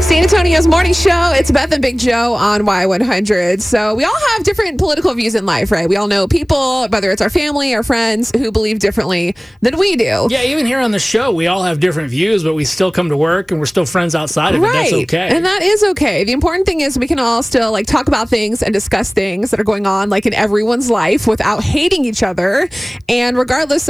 San Antonio's morning show. It's Beth and Big Joe on Y100. So we all have different political views in life, right? We all know people, whether it's our family, our friends, who believe differently than we do. Yeah, even here on the show, we all have different views, but we still come to work and we're still friends outside of it. That's okay. And that is okay. The important thing is we can all still like talk about things and discuss things that are going on like in everyone's life without hating each other. And regardless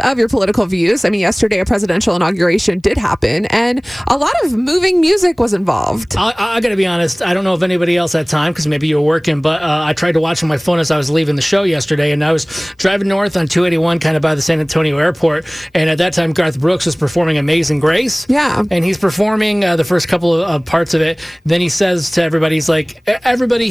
of your political views, I mean, yesterday a presidential inauguration did happen and a lot of moving music was involved. I, I got to be honest. I don't know if anybody else had time because maybe you were working, but uh, I tried to watch on my phone as I was leaving the show yesterday, and I was driving north on 281, kind of by the San Antonio airport. And at that time, Garth Brooks was performing "Amazing Grace." Yeah. and he's performing uh, the first couple of uh, parts of it. Then he says to everybody, "He's like, "E- everybody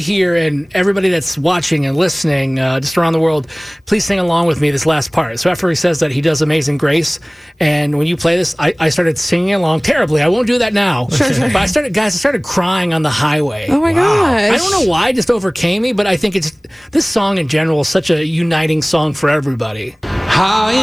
here and everybody that's watching and listening uh, just around the world, please sing along with me this last part." So after he says that, he does "Amazing Grace," and when you play this, I, I started singing along terribly. I won't do that now. Sure, sure. But I started, guys, I started crying on the highway. Oh my gosh. I don't know why, it just overcame me, but I think it's this song in general is such a uniting song for everybody. I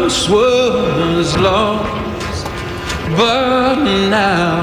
once was lost, but now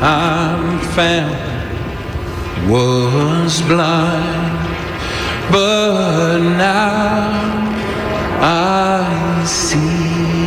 I'm found. Was blind, but now I see.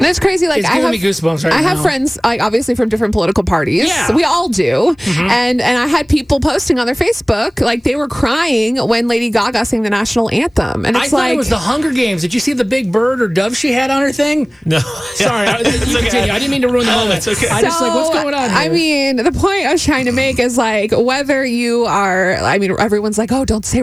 And it's crazy. Like It's I have me goosebumps right I have now. friends, like obviously from different political parties. Yeah. Mm-hmm. we all do. And and I had people posting on their Facebook like they were crying when Lady Gaga sang the national anthem, and I it's thought like it was the Hunger Games. Did you see the big bird or dove she had on her thing? No. Sorry, I, you continue. I didn't mean to ruin the moment. it's okay. I just like what's going on. Here? I mean, the point I was trying to make is like whether you are, I mean, everyone's like, oh, don't say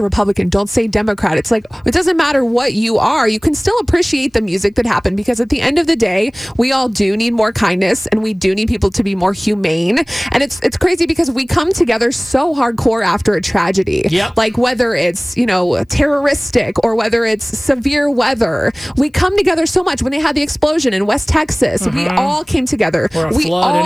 Republican, don't say Democrat. It's like, it doesn't matter what you are. You can still appreciate the music that happened because at the end of the day, we all do need more kindness and we do need people to be more humane. And it's it's crazy because we come together so hardcore after a tragedy. Yep. Like whether it's, you know, terroristic or whether it's severe weather, we come together so much. When they had the explosion in West Texas, we mm-hmm. all came together. We flood, all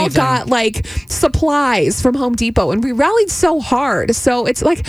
anything. got like supplies from Home Depot and we rallied so hard. So it's like,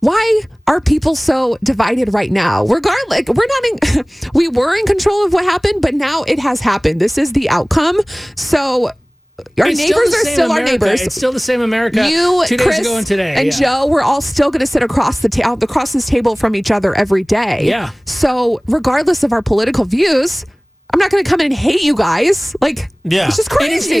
why are people so divided right now? Regardless, we're not in, we were in control of what happened, but now it has happened. This is the outcome. So our It's neighbors the are still our neighbors. It's still the same America. you, two days Chris, ago and today, and yeah. Joe, we're all still going to sit across the ta- across this table from each other every day. Yeah. So regardless of our political views, I'm not going to come in and hate you guys. Like, Yeah. it's just And crazy.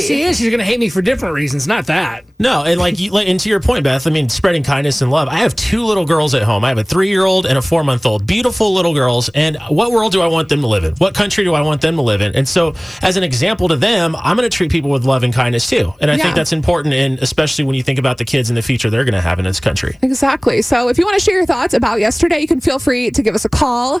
she is. She's gonna hate me for different reasons, not that. No, and like, you, like, and to your point, Beth, I mean, spreading kindness and love. I have two little girls at home. I have a three-year-old and a four-month-old, beautiful little girls. And what world do I want them to live in? What country do I want them to live in? And so, as an example to them, I'm going to treat people with love and kindness too. And I Yeah. think that's important, and especially when you think about the kids in the future they're going to have in this country. Exactly. So if you want to share your thoughts about yesterday, you can feel free to give us a call,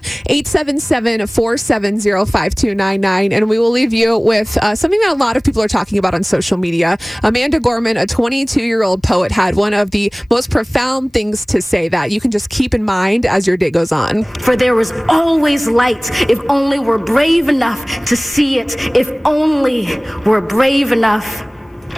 877-470-5299. And we will leave you with uh, something that a lot of people are talking about on social media. Amanda Gorman, a 22-year-old poet, had one of the most profound things to say that you can just keep in mind as your day goes on. For there is always light if only we're brave enough to see it, if only we're brave enough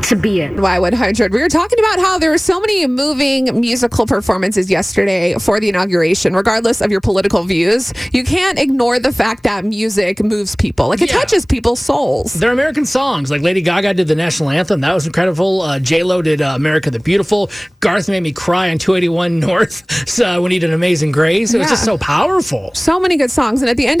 to be it. Y100. We were talking about how there were so many moving musical performances yesterday for the inauguration, regardless of your political views. You can't ignore the fact that music moves people. Like it Yeah. touches people's souls. They're American songs. Like Lady Gaga did the national anthem. That was incredible. Uh, J Lo did uh, America the Beautiful. Garth made me cry on 281 North so when he did Amazing Grace. It was just so powerful. so many good songs and at the end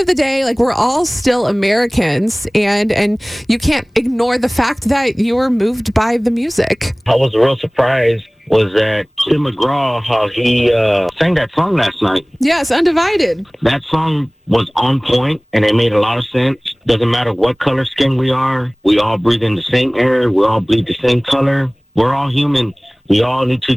of the day like we're all still americans and and you can't ignore the fact that you were moved by the music I was real surprised was that Tim McGraw, how he uh, sang that song last night. yes undivided That song was on point and it made a lot of sense. Doesn't matter what color skin we are, we all breathe in the same air, we all bleed the same color. We're all human. We all need to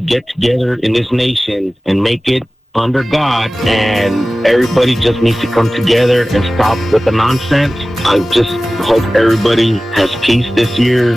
get together in this nation and make it under God, and everybody just needs to come together and stop with the nonsense. I just hope everybody has peace this year,